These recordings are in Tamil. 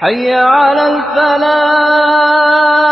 حي على الفلاح.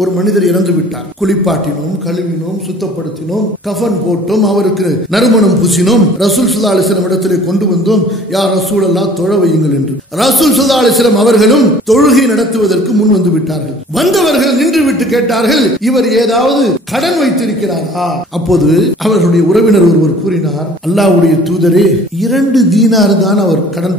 ஒரு மனிதர் இறந்து விட்டார். குளிப்பாட்டினோம் கழுவினோம் சுத்தப்படுத்தினோம் கஃன் போட்டோம் அவருக்கு நறுமணம் பூசினோம். ரசூல் சுல்லா அலிஸ்லம் இடத்திலே கொண்டு வந்தோம். யார் ரசூல் அல்லா தொழ வையுங்கள் என்று. ரசூல் சுல்லா அலிஸ்லம் அவர்களும் தொழுகை நடத்துவதற்கு முன் வந்து விட்டார்கள். வந்தவர்கள் நின்று விட்டு கேட்டார்கள் இவர் ஏதாவது கடன் வைத்திருக்கிறாரா? அப்போது அவர்களுடைய உறவினர் ஒருவர் கூறினார் அல்லாவுடைய தூதரே இரண்டு தீனார் தான் அவர் கடன்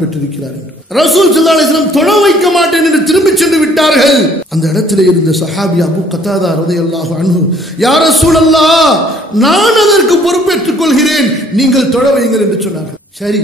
பெற்றிருக்கிறார் என்று. ரசூல் சுல்லா அலிஸ்லம் தொழ வைக்க மாட்டேன் என்று திரும்பிச் சென்று அந்த இடத்திலே இருந்த சஹாபி அபு கத்தாதா ரலியல்லாஹு அன்பு யார சூழல்லா நான் அதற்கு பொறுப்பேற்றுக் கொள்கிறேன். நீங்கள் தொழ வையுங்கள் என்று சொன்னார்கள். சரி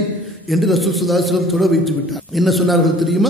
என்று ரசூல் சுதாசிரம் தொட தொழ வைத்து விட்டார். என்ன சொன்னார்கள் தெரியுமா?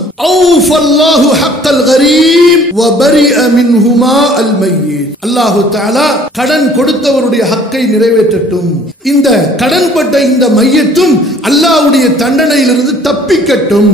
அல்லாஹு ஹக்கல் கரீம் வ பரிஅ மின்ஹுமா அல் மையீத். அல்லாஹு தாலா கடன் கொடுத்தவருடைய ஹக்கை நிறைவேற்றட்டும். இந்த கடன்பட்ட இந்த மையத்தும் அல்லாஹ்வுடைய தண்டனையிலிருந்து தப்பிக்கட்டும்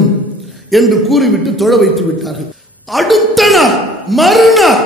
என்று கூறிவிட்டு தொழ வைத்து விட்டார்கள். அடுத்த நாள் மறுநாள்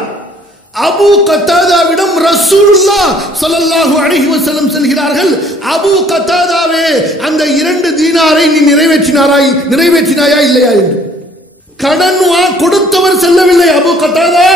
அபு கத்தாதாவிடம் ரசூலுல்லா சொல்லல்லாஹு அலைஹி வஸல்லம் செல்கிறார்கள். அபு கத்தாதாவே அந்த இரண்டு தீனாரை நீ நிறைவேற்றினாராய் நிறைவேற்றினாயா இல்லையா என்று. கடன் வா கொடுத்தவர் செல்லவில்லை அபு கத்தாதா.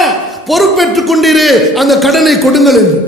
பொறுப்பேற்றுக் கொண்டிரு அந்த கடனை கொடுங்கள் என்று.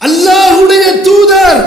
அல்லாஹுடைய தூதர்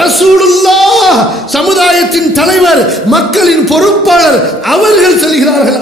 ரசூலுல்லாஹ் சமுதாயத்தின் தலைவர் மக்களின் பொறுப்பாளர் அவர்கள் செல்கிறார்கள்.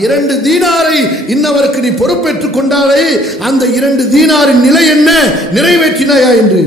இரண்டு தீனாரை இன்னவருக்கு நீ பொறுப்பேற்றுக் கொண்டாலே அந்த இரண்டு தீனாரின் நிலை என்ன? நிறைவேற்றினாயா என்று?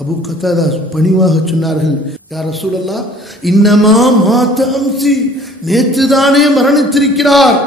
அபு கத்தாதா பணிவாக சொன்னார்கள் யார் சூழல்லா இன்னமா மாத்த அம்சி நேற்று தானே மரணித்திருக்கிறார்.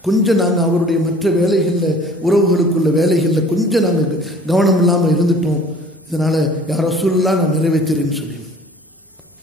கொஞ்சம் நாங்கள் அவருடைய மற்ற வேலைகளில் உறவுகளுக்குள்ள வேலைகளில் கொஞ்சம் நாங்கள் கவனம் இல்லாமல் இருந்துட்டோம். இதனால் யார் ரசூல்லா நான் நிறைவேற்றுறேன்னு சொல்லி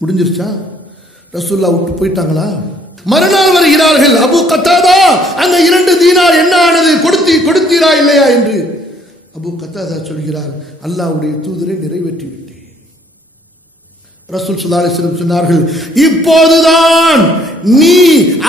முடிஞ்சிருச்சா? ரசூல்லா விட்டு போயிட்டாங்களா? மறுநாள் வருகிறார்கள் அபு கத்தாதா அந்த இரண்டு தீனார் என்ன ஆனது? கொடுத்தி கொடுத்தீரா இல்லையா? என்று அபு கத்தாதா சொல்கிறார் அல்லாவுடைய தூதரை நிறைவேற்றி விட்டேன் ரசூல் சுல்லாலிஸ்லம் சொன்னார்கள் இப்போதுதான் நீ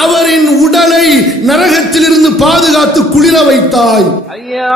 அவரின் உடலை நரகத்திலிருந்து பாதுகாத்து குளிர வைத்தாய். ஐயா